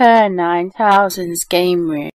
Kerr 9000's game room.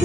The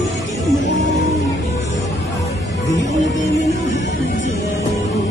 only thing you know how to do.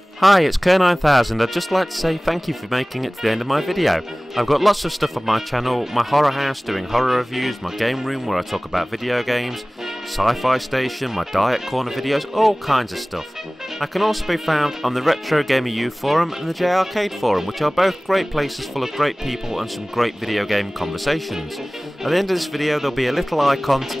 Hi, it's Kerr9000. I'd just like to say thank you for making it to the end of my video. I've got lots of stuff on my channel, my horror house doing horror reviews, my game room where I talk about video games, sci-fi station, my diet corner videos, all kinds of stuff. I can also be found on the Retro Gamer U forum and the J Arcade forum, which are both great places full of great people and some great video game conversations. At the end of this video there'll be a little icon to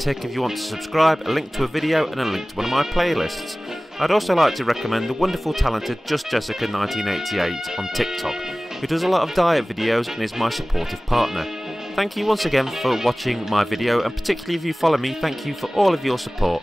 tick if you want to subscribe, a link to a video and a link to one of my playlists. I'd also like to recommend the wonderful talented Just Jessica 1988 on TikTok, who does a lot of diet videos and is my supportive partner. Thank you once again for watching my video and particularly if you follow me, thank you for all of your support.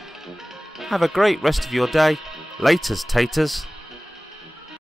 Have a great rest of your day. Laters, taters.